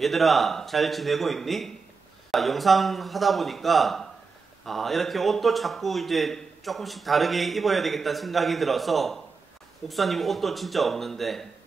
얘들아 잘 지내고 있니? 아, 영상 하다 보니까 아, 이렇게 옷도 자꾸 이제 조금씩 다르게 입어야 되겠다 생각이 들어서 목사님 옷도 진짜 없는데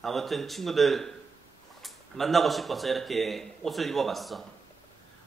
아무튼 친구들 만나고 싶어서 이렇게 옷을 입어봤어.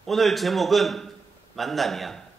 오늘 제목은 만남이야.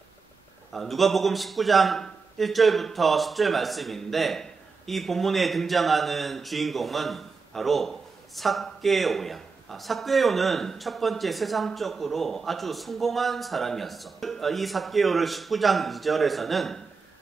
아, 누가복음 19장 1절부터 10절 말씀인데 이 본문에 등장하는 주인공은 바로 삭개오야. 아, 삭개오는 첫 번째 세상적으로 아주 성공한 사람이었어. 이 삭개오를 19장 2절에서는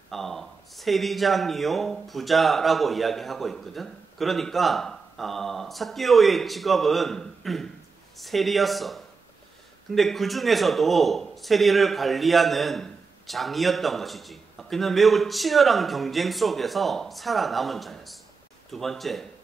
어, 세리장이요 부자라고 이야기하고 있거든. 그러니까 어, 삭개오의 직업은 세리였어. 근데 그 중에서도 세리를 관리하는 장이었던 것이지. 그는 매우 치열한 경쟁 속에서 살아남은 자였어. 두 번째,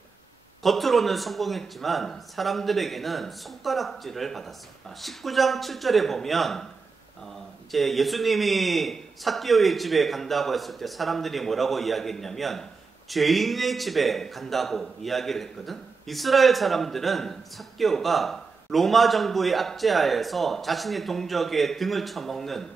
겉으로는 성공했지만 사람들에게는 손가락질을 받았어. 19장 7절에 보면 어, 이제 예수님이 사기오의 집에 간다고 했을 때 사람들이 뭐라고 이야기했냐면 죄인의 집에 간다고 이야기를 했거든. 이스라엘 사람들은 사기오가 로마 정부의 압제하에서 자신의 동족의 등을 쳐먹는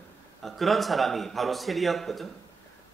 그런 사람이 바로 세리였거든.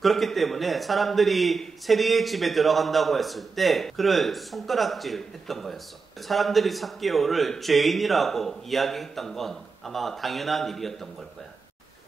그렇기 때문에 사람들이 세리의 집에 들어간다고 했을 때 그를 손가락질 했던 거였어. 사람들이 삭개오를 죄인이라고 이야기했던 건 아마 당연한 일이었던 걸 거야.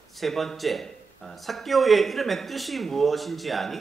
세 번째, 삭개오의 이름의 뜻이 무엇인지 아니?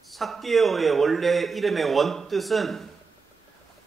삭개오의 원래 이름의 원뜻은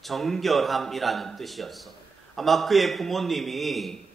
정결함이라는 뜻이었어. 아마 그의 부모님이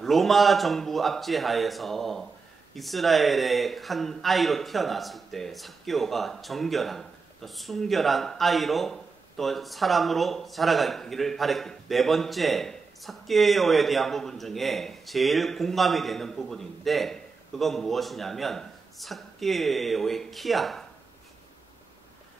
로마 정부 압제하에서 이스라엘의 한 아이로 태어났을 때 삭개오가 정결한 또 순결한 아이로 또 사람으로 자라가기를 바랬기. 네 번째 삭개오에 대한 부분 중에 제일 공감이 되는 부분인데 그건 무엇이냐면 삭개오의 키야.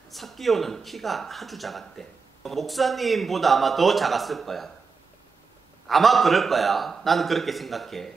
삭개오는 키가 아주 작았대. 목사님보다 아마 더 작았을 거야. 아마 그럴 거야. 나는 그렇게 생각해.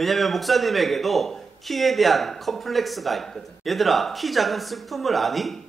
왜냐면 목사님에게도 키에 대한 컴플렉스가 있거든. 얘들아, 키 작은 슬픔을 아니?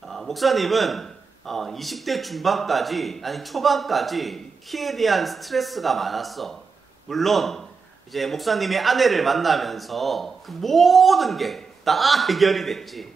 어, 목사님은 어, 20대 중반까지, 아니 초반까지 키에 대한 스트레스가 많았어. 물론, 이제 목사님의 아내를 만나면서 그 모든 게 다 해결이 됐지.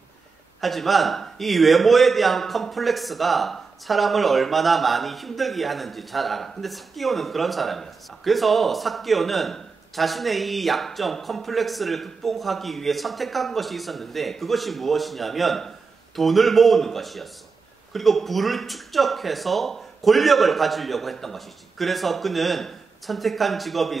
하지만 이 외모에 대한 컴플렉스가 사람을 얼마나 많이 힘들게 하는지 잘 알아. 근데 삭기오는 그런 사람이었어. 그래서 삭기오는 자신의 이 약점, 컴플렉스를 극복하기 위해 선택한 것이 있었는데 그것이 무엇이냐면 돈을 모으는 것이었어. 그리고 부를 축적해서 권력을 가지려고 했던 것이지. 그래서 그는 선택한 직업이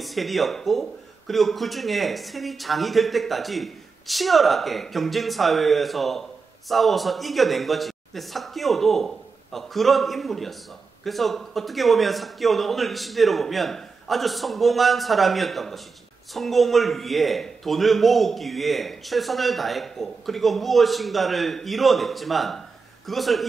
세리였고 그리고 그 중에 세리장이 될 때까지 치열하게 경쟁 사회에서 싸워서 이겨낸 거지. 근데 삭기오도 그런 인물이었어. 그래서 어떻게 보면 삭기오는 오늘 이 시대로 보면 아주 성공한 사람이었던 것이지. 성공을 위해 돈을 모으기 위해 최선을 다했고 그리고 무엇인가를 이뤄냈지만 그것을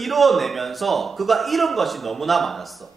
이뤄내면서 그가 잃은 것이 너무나 많았어.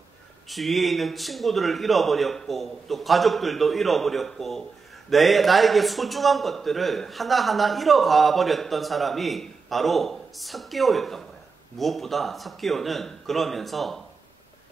주위에 있는 친구들을 잃어버렸고 또 가족들도 잃어버렸고 내, 나에게 소중한 것들을 하나하나 잃어가 버렸던 사람이 바로 삭개오였던 거야. 무엇보다 삭개오는 그러면서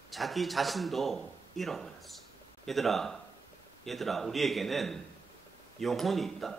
자기 자신도 잃어버렸어. 얘들아, 얘들아, 우리에게는 영혼이 있다.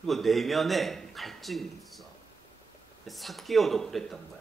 그리고 내면에 갈증이 있어. 삭개오도 그랬던 거야.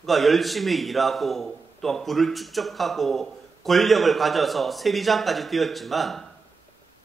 그가 열심히 일하고 또한 부를 축적하고 권력을 가져서 세리장까지 되었지만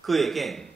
그에겐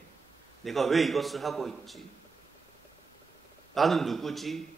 내가 왜 이것을 하고 있지? 나는 누구지?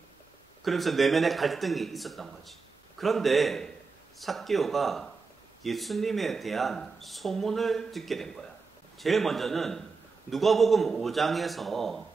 그러면서 내면에 갈등이 있었던 거지. 그런데 삭개오가 예수님에 대한 소문을 듣게 된 거야. 제일 먼저는 누가복음 5장에서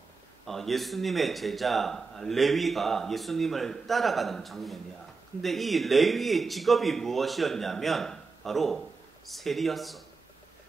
어, 예수님의 제자 레위가 예수님을 따라가는 장면이야. 근데 이 레위의 직업이 무엇이었냐면 바로 세리였어.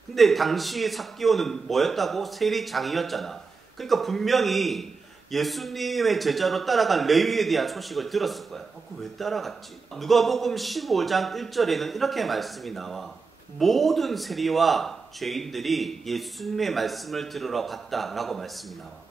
근데 당시 삭기오는 뭐였다고? 세리장이었잖아. 그러니까 분명히 예수님의 제자로 따라간 레위에 대한 소식을 들었을 거야. 어, 그왜 따라갔지? 누가복음 15장 1절에는 이렇게 말씀이 나와. 모든 세리와 죄인들이 예수님의 말씀을 들으러 갔다라고 말씀이 나와.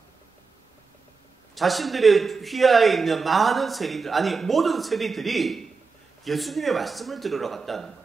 자신들의 휘하에 있는 많은 세리들, 아니 모든 세리들이 예수님의 말씀을 들으러 갔다는 거야.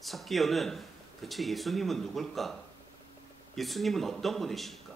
삭기오는 대체 예수님은 누굴까? 예수님은 어떤 분이실까?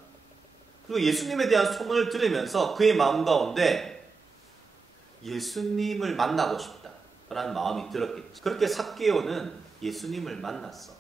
그리고 예수님에 대한 소문을 들으면서 그의 마음 가운데 예수님을 만나고 싶다라는 마음이 들었겠지. 그렇게 삭기오는 예수님을 만났어.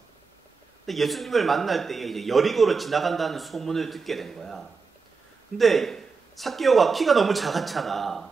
근데 예수님을 만날 때에 이제 여리고로 지나간다는 소문을 듣게 된 거야. 근데 삭기오가 키가 너무 작았잖아.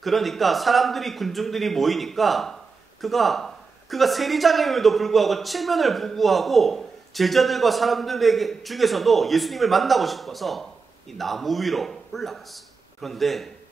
그러니까 사람들이 군중들이 모이니까 그가 그가 세리장임에도 불구하고 체면을 부구하고 제자들과 사람들에게 중에서도 예수님을 만나고 싶어서 이 나무 위로 올라갔어. 그런데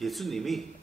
예수님이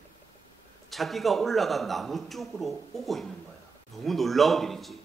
자기가 올라간 나무 쪽으로 오고 있는 거야. 너무 놀라운 일이지.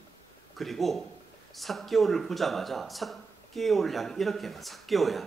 그리고 삭개오를 보자마자 삭개오를 향해 이렇게 말. 삭개오야,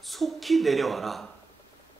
속히 내려와라.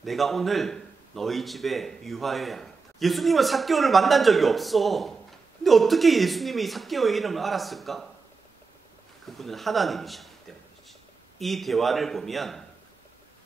내가 오늘 너희 집에 유하여야겠다. 예수님은 삭개오를 만난 적이 없어. 근데 어떻게 예수님이 삭개오의 이름을 알았을까? 그분은 하나님이셨기 때문이지. 이 대화를 보면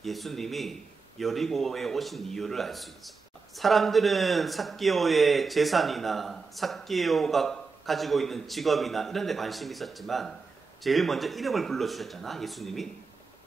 예수님이 여리고에 오신 이유를 알 수 있어. 사람들은 삭개오의 재산이나 삭개오가 가지고 있는 직업이나 이런 데 관심이 있었지만 제일 먼저 이름을 불러주셨잖아 예수님이.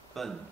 그건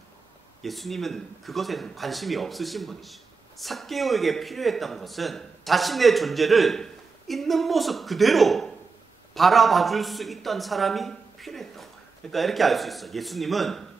예수님은 그것에 관심이 없으신 분이죠. 삭개오에게 필요했던 것은 자신의 존재를 있는 모습 그대로 바라봐 줄 수 있던 사람이 필요했던 거예요. 그러니까 이렇게 알 수 있어. 예수님은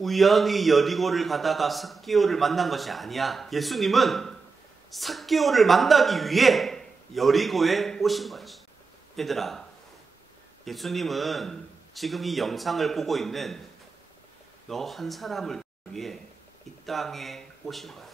우연히 여리고를 가다가 삭개오를 만난 것이 아니야 예수님은 삭개오를 만나기 위해 여리고에 오신 거지 얘들아, 예수님은 지금 이 영상을 보고 있는 너 한 사람을 위해 이 땅에 오신 거야.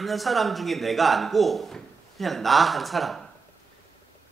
많은 사람 중에 내가 아니고 그냥 나 한 사람.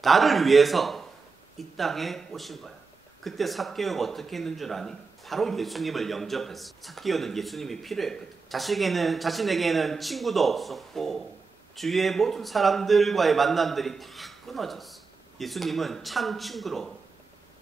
나를 위해서 이 땅에 오신 거야. 그때 삭개오가 어떻게 했는 줄 아니? 바로 예수님을 영접했어. 삭개오는 예수님이 필요했거든. 자식에는 자신에게는 친구도 없었고 주위의 모든 사람들과의 만남들이 다 끊어졌어. 예수님은 참 친구로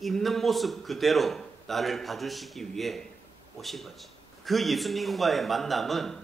있는 모습 그대로 나를 봐주시기 위해 오신 거지. 그 예수님과의 만남은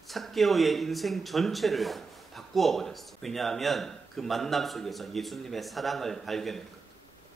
삭개오의 인생 전체를 바꾸어 버렸어. 왜냐하면 그 만남 속에서 예수님의 사랑을 발견했거든.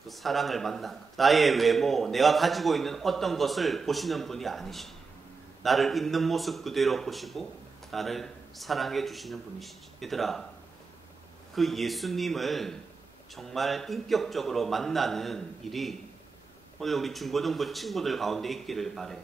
그 사랑을 만나. 나의 외모, 내가 가지고 있는 어떤 것을 보시는 분이 아니시고, 나를 있는 모습 그대로 보시고, 나를 사랑해 주시는 분이시지. 얘들아, 그 예수님을 정말 인격적으로 만나는 일이 오늘 우리 중고등부 친구들 가운데 있기를 바래.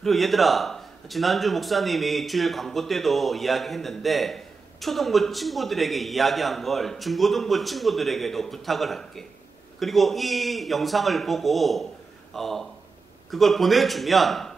그리고 얘들아, 지난주 목사님이 주일 광고 때도 이야기했는데 초등부 친구들에게 이야기한 걸 중고등부 친구들에게도 부탁을 할게. 그리고 이 영상을 보고 어, 그걸 보내주면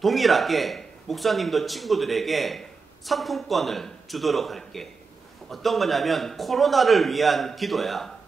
동일하게 목사님도 친구들에게 상품권을 주도록 할게. 어떤 거냐면 코로나를 위한 기도야.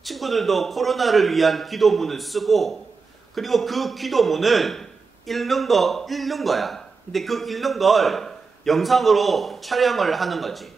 친구들도 코로나를 위한 기도문을 쓰고 그리고 그 기도문을 읽는 거 읽는 거야. 근데 그 읽는 걸 영상으로 촬영을 하는 거지.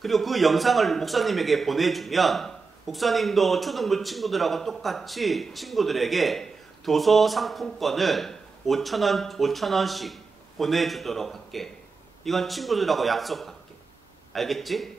그리고 그 영상을 목사님에게 보내주면 목사님도 초등부 친구들하고 똑같이 친구들에게 도서 상품권을 5천원, 5천원씩 보내주도록 할게. 이건 친구들하고 약속할게. 알겠지?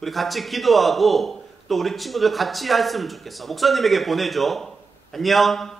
우리 같이 기도하고 또 우리 친구들 같이 했으면 좋겠어. 목사님에게 보내줘. 안녕.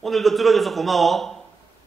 오늘도 들어줘서 고마워.